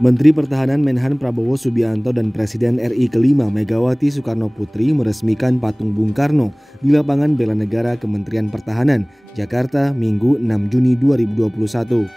Menteri Pertahanan Menhan Prabowo Subianto dan Presiden RI kelima Megawati Soekarno Putri meresmikan patung Bung Karno di lapangan Bela Negara Kementerian Pertahanan, Jakarta, Minggu 6 Juni 2021.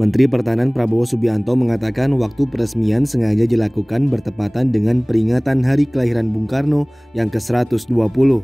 Menteri Pertahanan Prabowo Subianto mengatakan waktu peresmian sengaja dilakukan bertepatan dengan peringatan hari kelahiran Bung Karno yang ke-120.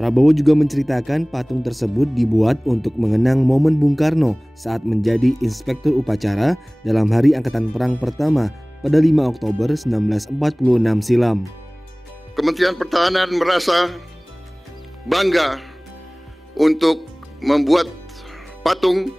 Prabowo juga menceritakan patung tersebut dibuat untuk mengenang momen Bung Karno saat menjadi inspektur upacara dalam Hari Angkatan Perang pertama pada 5 Oktober 1946 silam. Kementerian Pertahanan merasa bangga untuk membuat patung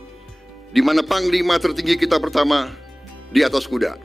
di mana panglima tertinggi kita pertama di atas kuda.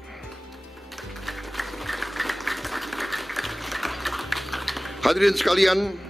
Hadirin sekalian,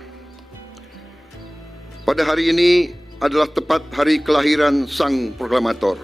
pada hari ini adalah tepat hari kelahiran sang proklamator.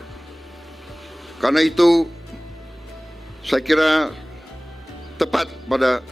Karena itu, saya kira tepat pada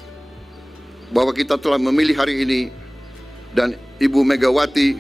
bahwa kita telah memilih hari ini dan Ibu Megawati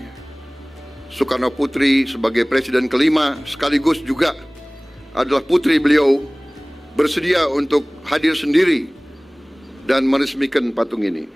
Soekarno Putri sebagai presiden kelima sekaligus juga adalah putri beliau bersedia untuk hadir sendiri dan meresmikan patung ini.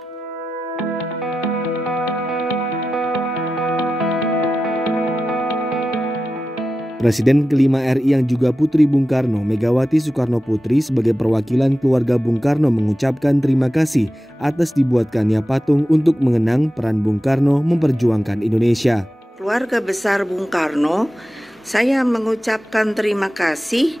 Presiden kelima RI yang juga putri Bung Karno, Megawati Soekarno Putri sebagai perwakilan keluarga Bung Karno mengucapkan terima kasih atas dibuatkannya patung untuk mengenang peran Bung Karno memperjuangkan Indonesia. Keluarga besar Bung Karno, saya mengucapkan terima kasih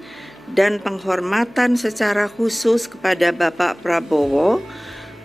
dan penghormatan secara khusus kepada Bapak Prabowo,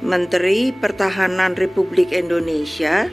Menteri Pertahanan Republik Indonesia,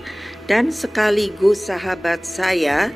dan sekaligus sahabat saya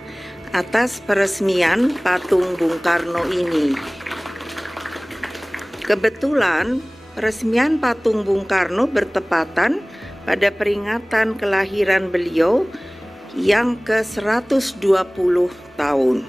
atas peresmian patung Bung Karno ini. Kebetulan peresmian patung Bung Karno bertepatan pada peringatan kelahiran beliau yang ke-120 tahun.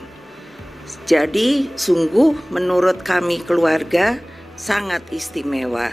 Jadi sungguh menurut kami keluarga sangat istimewa.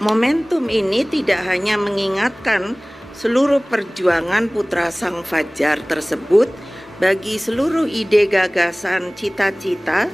Momentum ini tidak hanya mengingatkan seluruh perjuangan putra sang fajar tersebut bagi seluruh ide gagasan cita-cita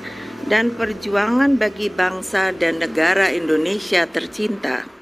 dan perjuangan bagi bangsa dan negara Indonesia tercinta.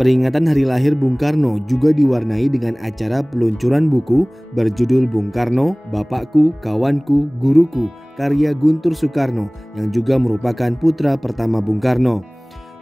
Peringatan hari lahir Bung Karno juga diwarnai dengan acara peluncuran buku berjudul Bung Karno, Bapakku, Kawanku, Guruku, karya Guntur Soekarno yang juga merupakan putra pertama Bung Karno.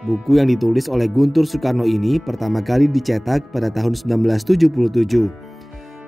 Buku yang ditulis oleh Guntur Soekarno ini pertama kali dicetak pada tahun 1977.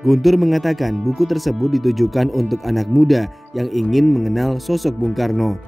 Guntur mengatakan buku tersebut ditujukan untuk anak muda yang ingin mengenal sosok Bung Karno.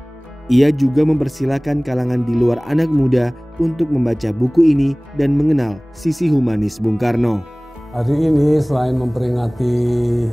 Ia juga mempersilahkan kalangan di luar anak muda untuk membaca buku ini dan mengenal sisi humanis Bung Karno. Hari ini selain memperingati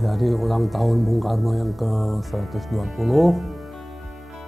hari ulang tahun Bung Karno yang ke-120,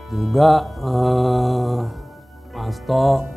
juga eh, Mas To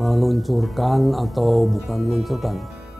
meluncurkan atau bukan meluncurkan,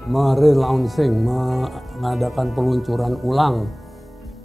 merelaunching, mengadakan peluncuran ulang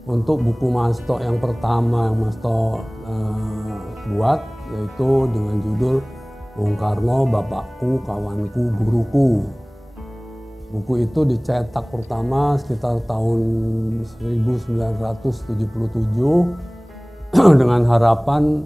untuk buku Masto yang pertama yang Masto uh, buat yaitu dengan judul Bung Karno Bapakku Kawanku Guruku. Buku itu dicetak pertama sekitar tahun 1977 dengan harapan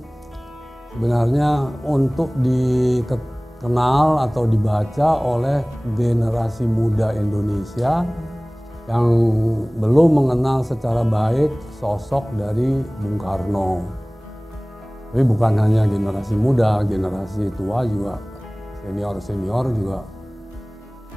sebenarnya untuk dikenal atau dibaca oleh generasi muda Indonesia yang belum mengenal secara baik sosok dari Bung Karno. Tapi bukan hanya generasi muda, generasi tua juga senior-senior juga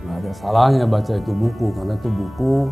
nggak ada salahnya baca itu buku karena itu buku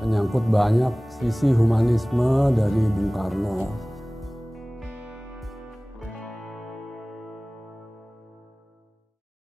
menyangkut banyak sisi humanisme dari Bung Karno.